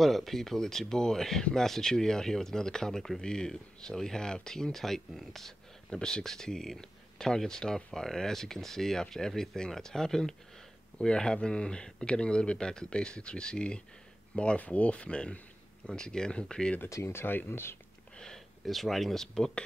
What up, people? It's your boy, Masterchudi, out here with another comic review. So we have Teen Titans, number 16, Target Starfire. As you can see, after everything that's happened, we are having, we're getting a little bit back to the basics. We see Marv Wolfman, once again, who created the Teen Titans, is writing this book.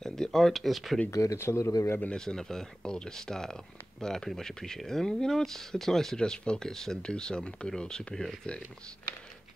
And the art is pretty good. It's a little bit reminiscent of an older style, but I pretty much appreciate it. And you know, it's it's nice to just focus and do some good old superhero things.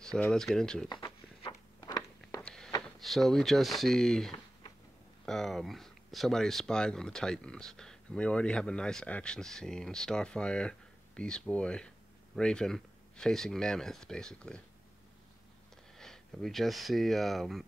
So let's get into it. So we just see um, somebody spying on the Titans, and we already have a nice action scene. Starfire, Beast Boy, Raven facing Mammoth, basically. And we just see um,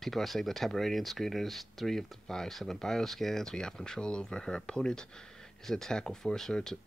people are saying the Tamaranean screeners three of the five seven bioscans. We have control over her opponent. His attack will force her to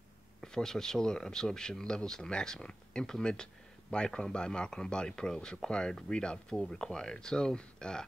force her solar absorption levels to the maximum. Implement micron by micron body probes required. Readout full required. So, uh,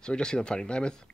so we're just see them fighting Mammoth,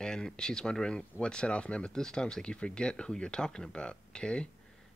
and she's wondering what set off Mammoth this time. It's like you forget who you're talking about. Okay.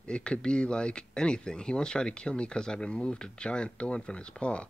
It could be like anything. He once tried to kill me because I removed a giant thorn from his paw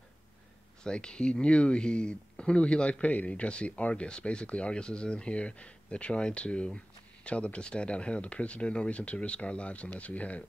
It's like he knew he who knew he liked pain, and you just see Argus. Basically, Argus is in here. They're trying to tell them to stand down and handle the prisoner. No reason to risk our lives unless we had.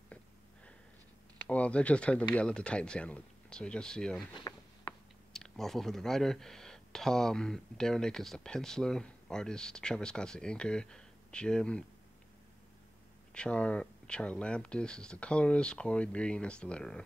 Well, they're just telling them, yeah, let the Titans handle it. So you just see um, Marv Wolfman the writer, Tom Derenick is the penciler, artist Trevor Scott's the inker, Jim Char Charalampidis is the colorist, Corey Breen is the letterer.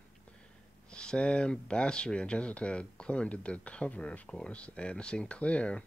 Sam Basri and Jessica Kholinne did the cover, of course, and Sinclair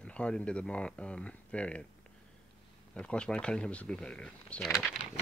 and Hardin did the mar- um, variant. And of course, Brian Cunningham is the group editor. So,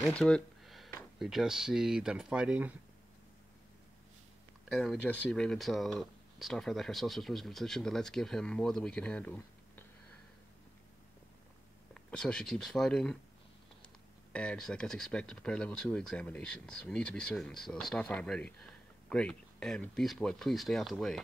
into it, we just see them fighting, and then we just see Raven tell Starfire that her social is losing position, that let's give him more than we can handle. So she keeps fighting, and she's like, let's expect to prepare level 2 examinations. We need to be certain, so Starfire, I'm ready. Great. And Beast Boy, please stay out the way.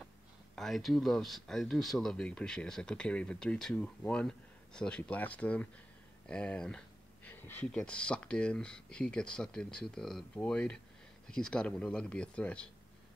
I do love, I do still love being appreciated. It's like, okay, Raven, three, two, one. So she blasts them, and she gets sucked in. He gets sucked into the void. Like he's got him will no longer be a threat.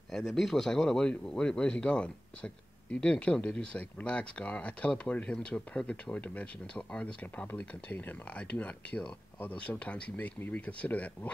And then Beast Boy's like, hold on, where, where, where's he gone? It's like, you didn't kill him, did you? It's like, relax, Gar. I teleported him to a purgatory dimension until Argus can properly contain him. I do not kill, although sometimes he make me reconsider that rule.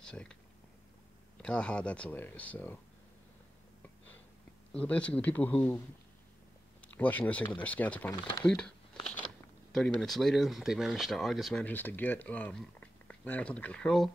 It's like, Haha, that's hilarious. So, so basically, the people who watching are saying that their scans are finally complete. Thirty minutes later, they managed to Argus manages to get um, Under control.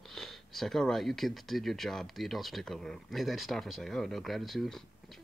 It's like, all right, you kids did your job. The adults will take over. And then Starfire's like, oh, no gratitude.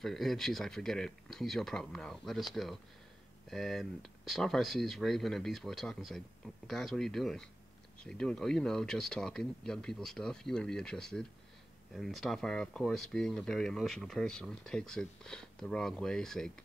And she's like, forget it. He's your problem now. Let us go. And Starfire sees Raven and Beast Boy talking. It's like, guys, what are you doing? She's like, doing, oh, you know, just talking, young people stuff. You wouldn't be interested. And Starfire, of course, being a very emotional person, takes it the wrong way. It's like,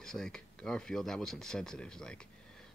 it's like Garfield, that was insensitive. It's like,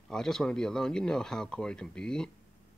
I just want to be alone. You know how Kory can be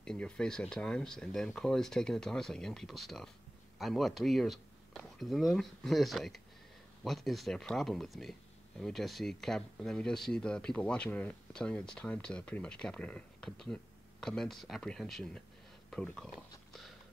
in your face at times. And then Kory's taking it to heart, it's like young people stuff. I'm what, three years older than them? it's like, what is their problem with me? And we just see cap, and then we just see the people watching her telling her it's time to pretty much capture her, commence apprehension protocol.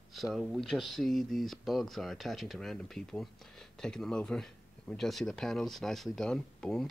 So we just see these bugs are attaching to random people, taking them over. We just see the panels nicely done. Boom.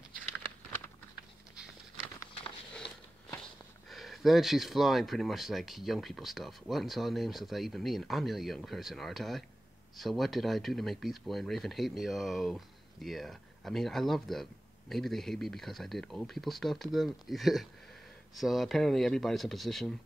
Then she's flying pretty much like young people stuff. What in all names does that even mean? I'm a young person, aren't I? So what did I do to make Beast Boy and Raven hate me? Oh, yeah. I mean, I love them. Maybe they hate me because I did old people stuff to them. so apparently everybody's in position,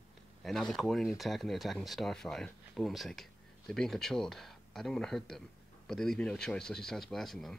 and now they're coordinating attack and they're attacking Starfire. Boom, like, they're being controlled. I don't want to hurt them, but they leave me no choice, so she starts blasting them.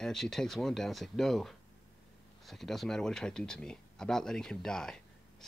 And she takes one down. It's like, no. It's like, it doesn't matter what he tried to do to me. I'm not letting him die.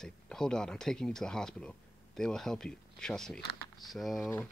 Like, hold on, I'm taking you to the hospital. They will help you. Trust me. So,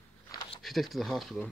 she takes to the hospital.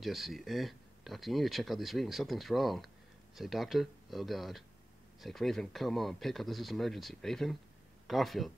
Just see, eh? Doctor, you need to check out these readings. Something's wrong. Say, doctor? Oh, God. Like, Raven, come on, pick up. This is emergency. Raven? Garfield.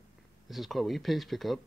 This is Cole. Will you please pick up?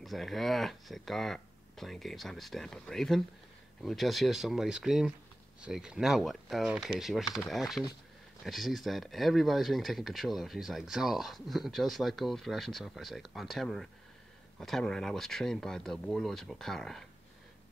It's like, ah, it's like, God, playing games, I understand. But Raven? And we just hear somebody scream. It's like, now what? okay, she rushes into action. And she sees that everybody's being taken control of. She's like, X'hal, just like old fashioned Starfire. It's like, on Tamara, on Tamaran, I was trained by the warlords of Okaara.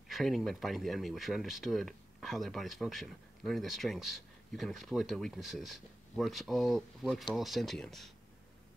Training meant fighting the enemy, which understood how their bodies function. Learning their strengths, you can exploit their weaknesses. Works all worked for all sentience.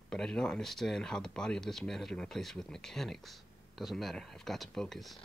But I do not understand how the body of this man has been replaced with mechanics. Doesn't matter. I've got to focus.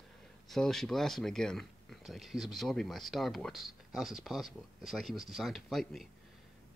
So she blasts him again. It's like he's absorbing my starbolts. How is this possible? It's like he was designed to fight me.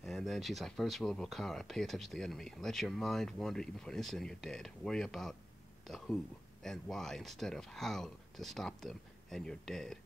And then she's like, first rule of Okaara, pay attention to the enemy. Let your mind wander even for an instant and you're dead. Worry about the who and why instead of how to stop them and you're dead.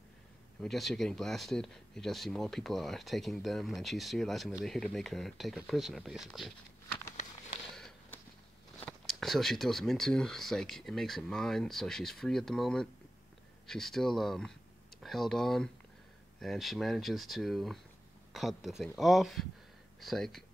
And we just her getting blasted. You just see more people are taking them and she's realizing that they're here to make her take her prisoner basically. So she throws him into, it's like it makes him mine, so she's free at the moment. She's still um, held on and she manages to cut the thing off. It's like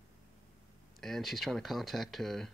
and she's trying to contact her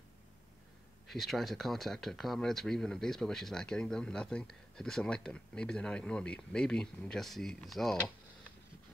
She's trying to contact her comrades for even in baseball, but she's not getting them. Nothing. She doesn't like them. Maybe they're not ignoring me. Maybe you just see X'hal.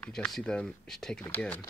You just see them take it again.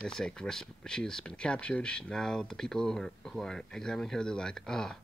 It's like she's been captured. Now the people who are, who are examining her, they're like, ah.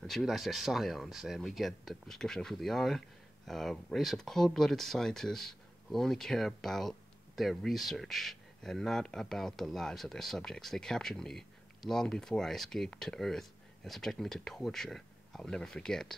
And she realizes they're Psions, and we get the description of who they are. A race of cold-blooded scientists who only care about their research and not about the lives of their subjects. They captured me long before I escaped to Earth and subjected me to torture I'll never forget.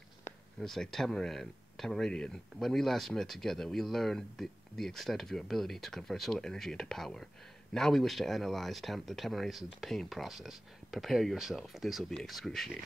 And it's like Tamaran, Tamaranean. When we last met together, we learned the, the extent of your ability to convert solar energy into power. Now we wish to analyze tam- the Tamarace's pain process. Prepare yourself. This will be excruciating.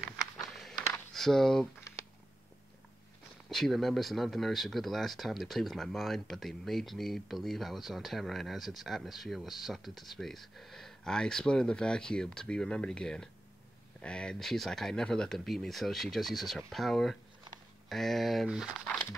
So she remembers none of the memories are good the last time they played with my mind, but they made me believe I was on Tamaran as its atmosphere was sucked into space. I exploded in the vacuum to be remembered again and she's like, I never let them beat me. So she just uses her power and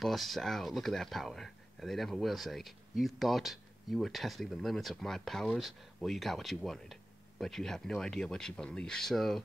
busts out. Look at that power. And they never will say, You thought you were testing the limits of my powers? Well, you got what you wanted. But you have no idea what you've unleashed. So,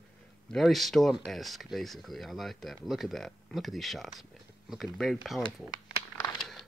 very Storm esque, basically. I like that. Look at that. Look at these shots, man. Looking very powerful.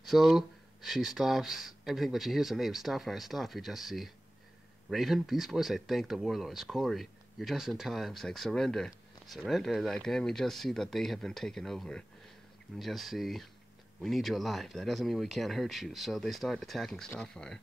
So, she stops everything, but she hears the name Starfire. You just see Raven, Beast Boys, I thank the Warlords, Kory, you're just in time. It's like surrender, surrender. Like and we just see that they have been taken over, and just see we need you alive. That doesn't mean we can't hurt you. So they start attacking Starfire.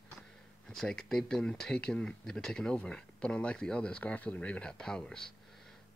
It's like they've been taken, they've been taken over. But unlike the others, Garfield and Raven have powers.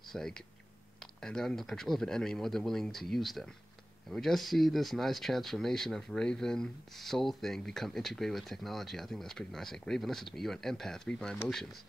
It's like, and they're under control of an enemy more than willing to use them. And we just see this nice transformation of Raven soul thing become integrated with technology. I think that's pretty nice. Like Raven, listen to me. You're an empath. Read my emotions.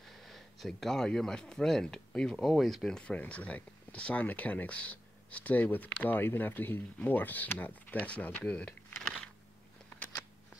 Say, Gar, you're my friend. We've always been friends. It's like the sign mechanics stay with Gar even after he morphs. Not that's not good.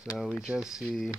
So we just see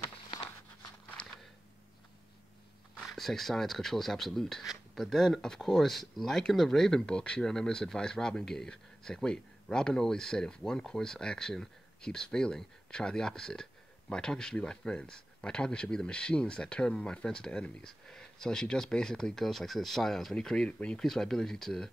say science controls absolute. But then, of course, like in the Raven book, she remembers advice Robin gave. It's like, wait, Robin always said if one course action keeps failing, try the opposite. My target should be my friends. My target should be the machines that turn my friends into enemies. So she just basically goes like says, Psions, when you created when you increased my ability to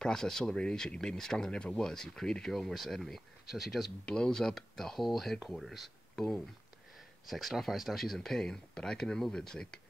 process solar radiation, you made me stronger than ever was. You created your own worst enemy. So she just blows up the whole headquarters. Boom. It's like Starfire's down, she's in pain, but I can remove it. It's like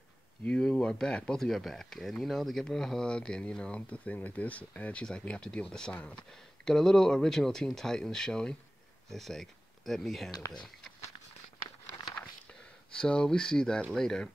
you are back, both of you are back. And you know, they give her a hug and you know, the thing like this. And she's like, We have to deal with the Psions. Got a little original Teen Titans showing. It's like, let me handle them. So we see that later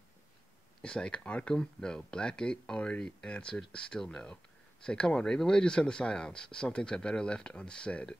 it's like, Arkham? No. Blackgate already answered, still no. Say, come on, Raven, where did you send the Psions? Some things are better left unsaid.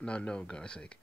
No, no, Gar's sake.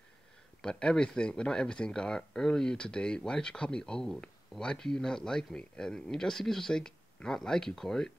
But everything, but not everything, Gar. Earlier today, why did you call me old? Why do you not like me? And you just see people say, not like you, Kory.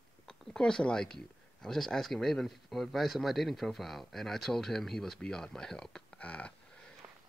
Of course I like you. I was just asking Raven for advice on my dating profile, and I told him he was beyond my help. Uh,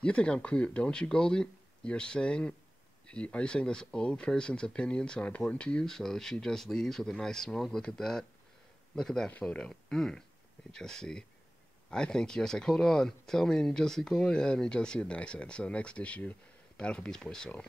you think I'm cute, don't you, Goldie? You're saying are you saying this old person's opinions are important to you? So she just leaves with a nice smoke. Look at that. Look at that photo. Mm. You just see. I think you're like, hold on, tell me, and you just see Kory, and we just see the end. So next issue, Battle for Beast Boy Soul.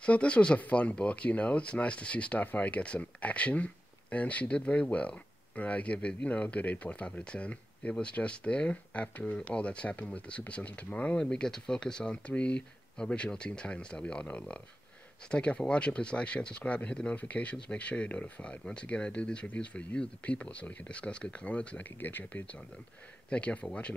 So this was a fun book, you know. It's nice to see Starfire get some action, and she did very well. I give it, you know, a good 8.5 out of 10. It was just there after all that's happened with the Super Sons of Tomorrow, and we get to focus on three original Teen Titans that we all know and love. So thank y'all for watching. Please like, share, and subscribe, and hit the notifications. Make sure you're notified. Once again, I do these reviews for you, the people, so we can discuss good comics and I can get your opinions on them. Thank y'all for watching.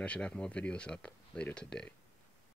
I should have more videos up later today.